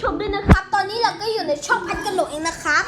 ชมด้วยนะครับ ตอนนี้เราก็อยู่ในช่องพันกระโหลกเองนะครับ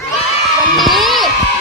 วันนี้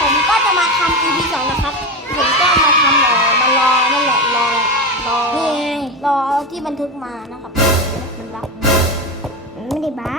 ผมก็จะมาทำ EP สองนะครับ ผมก็มาทำเอ่อมารอนั่นแหละรอรอนี่ไงรอที่บันทึกมานะครับมันรับไม่ได้บ้า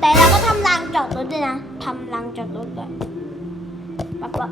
แต่เราก็ทำรางจอดรถด้วยนะทำรางจอดรถด้วยปั๊บปั๊บ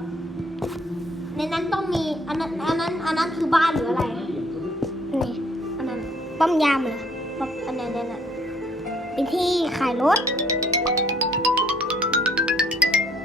ในนั้นต้องมีอันนั้นอันนั้นอันนั้นคือบ้านหรืออะไรนี่อันนั้นป้อมยามเหรอายรถ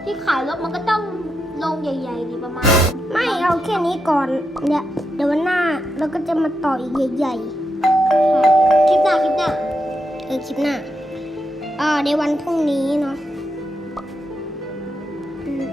ที่ขายรถมันก็ต้องลงใหญ่ๆดีประมาณ ไม่เอาแค่นี้ก่อน เนี่ยเดี๋ยววันหน้าเราก็จะมาต่ออีกใหญ่คลิปหน้าคลิปหน้าๆเออคลิปหน้าเออในวันพรุ่งนี้เนาะอืม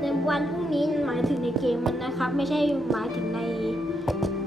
ในวันพรุ่งนี้หมายถึงในเกมมันนะครับ ไม่ใช่หมายถึงใน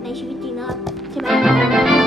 ในชีวิตจริงนะครับใช่ไหม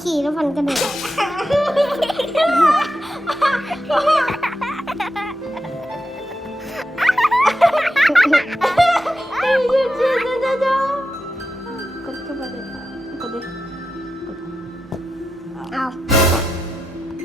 ขี่แล้วฟันกระเด็นกดเข้าไปเลยกดเลยเอา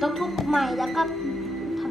ต้องทุบใหม่แล้วก็ท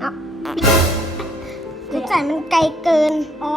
เอาสงสัยมันไกลเกิน อ๋อ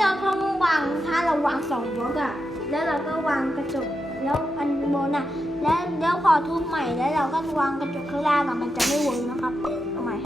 เราต้องวางถ้าเราวางสองบล็อกอะแล้วเราก็วางกระจก แล้วอันบนอะแล้วแล้วพอทุบใหม่แล้วเราก็วางกระจกข้างล่างอะมันจะไม่เวิร์กนะครับเอาใหม่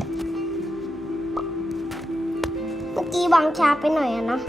เมื่อกี้วางช้าไปหน่อยอะเนาะ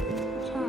ใช่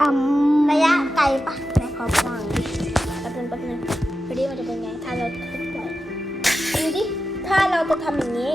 อืมระยะไกลปะไหนขอวางดิแป๊บนึงแป๊บนึงดูดิมันจะเป็นไง ถ้าเราทุบใหม่ดูดิถ้าเราจะทำอย่างนี้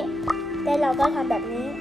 แล้วเราก็ทำแบบนี้เป็น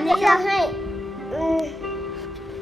มานี่เราจะเลือกให้อืม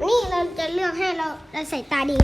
นี่เราจะเลือกให้เราเราใส่ตาดี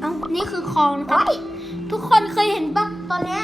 เอ้านี่คือคลองนะครับ ทุกคนเคยเห็นปะตอนเนี้ย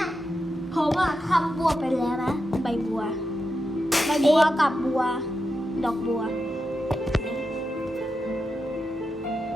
ผมอะทำบัวไปแล้วนะ ใบบัว ใบบัวกับบัว ดอกบัว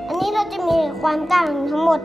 อันนี้เราจะมีความกว้างทั้งหมด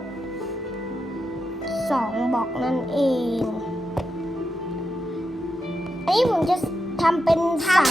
สองบอกนั่นเอง อันนี้ผมจะทำเป็นเสา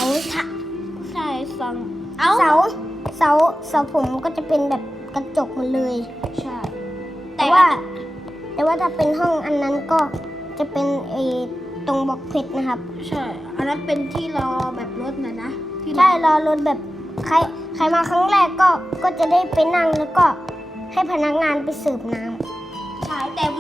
ใช่ฟังเอ้าเสาเสาเสาผมก็จะเป็นแบบกระจกหมดเลย ใช่ แต่ว่า แต่ว่าถ้าเป็นห้องอันนั้นก็จะเป็นเออตรงบล็อกเพชรนะครับ ใช่ อันนั้นเป็นที่รอแบบรถนะนะที่รอ ใช่รอรถแบบใครใครมาครั้งแรกก็ก็จะได้ไปนั่งแล้วก็ให้พนักงานไปเสิร์ฟน้ำใช่แต่พ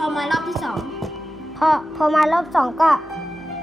อมารอบที่สองพอพอมารอบสองก็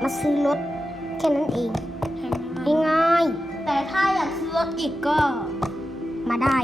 มาซื้อรถแค่นั้นเองใช่ไหมง่ายแต่ถ้าอยากซื้อรถอีกก็ๆมาได้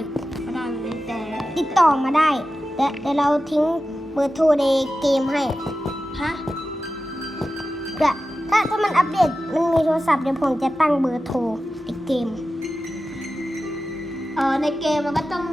ไม่ได้เลยแต่ติดต่อมาได้เดี๋ยวเดี๋ยวเราทิ้งเบอร์โทรในเกมให้ฮะเดี๋ยวถ้าถ้ามันอัปเดตมันมีโทรศัพท์เดี๋ยวผมจะตั้งเบอร์โทรในเกมเออในเกมมันก็ต้อง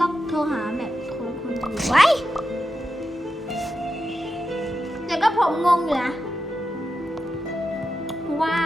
ต้องโทรหาแบบคนคนอื่นไว้ ผมงงอยู่นะ ว่า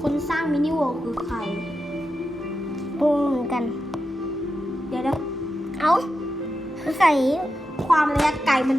คนสร้างมินิเวิลด์คือใคร งงเหมือนกัน เดี๋ยวนะเอาใส่ความระยะไกลมัน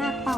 มากเปล่า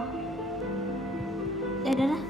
เดี๋ยวนะ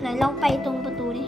ไหนลองไปตรงประตูดิ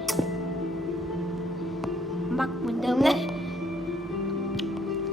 มักเหมือนเดิมเลย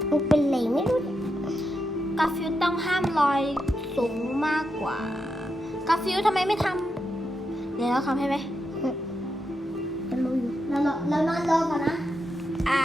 มันเป็นเหลยไม่รู้กาฟิลต้องห้ามลอยสูงมากกว่า กาฟิลทำไมไม่ทำเดี๋ยวเราทำให้ไหมจะรู้อยู่เราเราเรานอนรอก่อนนะ อะ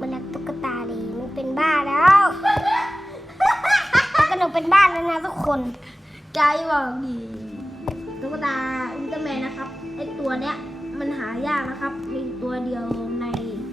มันรักตุ๊กตาเลยมันเป็นบ้าแล้วกระหนูเป็นบ้าแล้วนะทุกคนใจบอกดีตุ๊กตาอุลตร้าแมนนะครับไอตัวเนี้ยมันหายากนะครับ มีตัวเดียวใน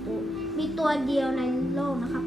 ตัวมีตัวเดียวในโลกนะครับ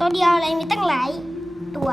ตัวเดียวอะไรมีตั้งหลาย ตัว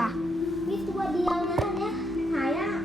มีตัวเดียวนะอันเนี้ยหายาก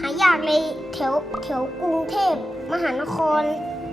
หายากเลยแถวแถวกรุงเทพมหานคร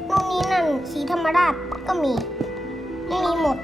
นู่นนี่นั่นสีธรรมราชก็มี มีหมด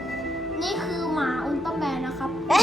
นี่คือหมาอุลตร้าแมนนะครับ เอ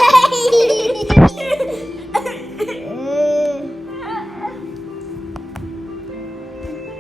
อ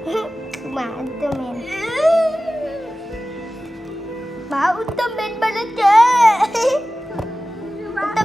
คือหมาอุลตร้าแมนหมาอุลตร้าแมนมาแล้วเจ้าอุลต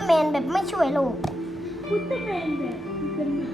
ร้าแมนแบบไม่ช่วยโลกอุลตร้าแมนแบบเป็นหมา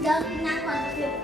เดี๋ยวนั่งก่อนจะเดี๋ยว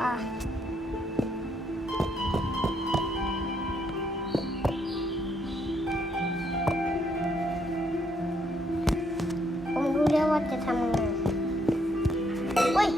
อะผมรู้แล้วว่าจะทำยังไงเฮ้ย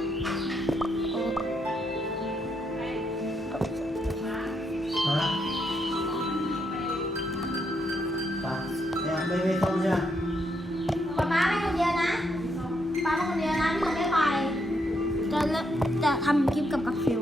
จะเลิกจะทำคลิปกับกับฟิล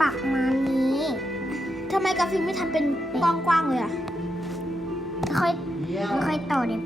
ปักมานี้ทำไมกับฟิลไม่ทำเป็นกว้างๆเลยอะค่อยเยี่ยมค่อยต่อเด็บ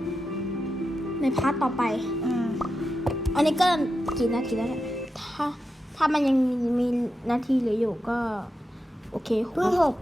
ในพาร์ทต่อไปอืมอันนี้ก็กี่นาทีแล้วเนี่ยถ้าถ้ามันยังมีนาทีเหลืออยู่ก็ โอเคเพิ่งหก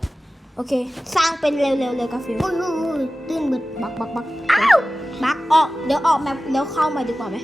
โอเค สร้างเป็นเร็วๆเลยกาฟิลอุ้ยอุ้ยอุ้ยตื่นเบิดบักบักบักอ้าว บักออก เดี๋ยวออกแมปเดี๋ยวเข้ามาดีกว่าไหม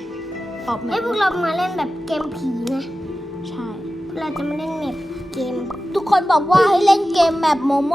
ออกแมไอ้ปยพวกเรามาเล่นแบบเกมผีนะใช่ พวกเราจะมาเล่นแบบเกมทุกคนบอกว่าให้เล่นเกมแมปโมโม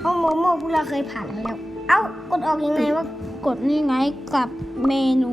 เพราะโมโมพวกเราเคยผ่านมาแล้ว เอ้ากดออกยังไงวะ กดนี่ไงกับเมนู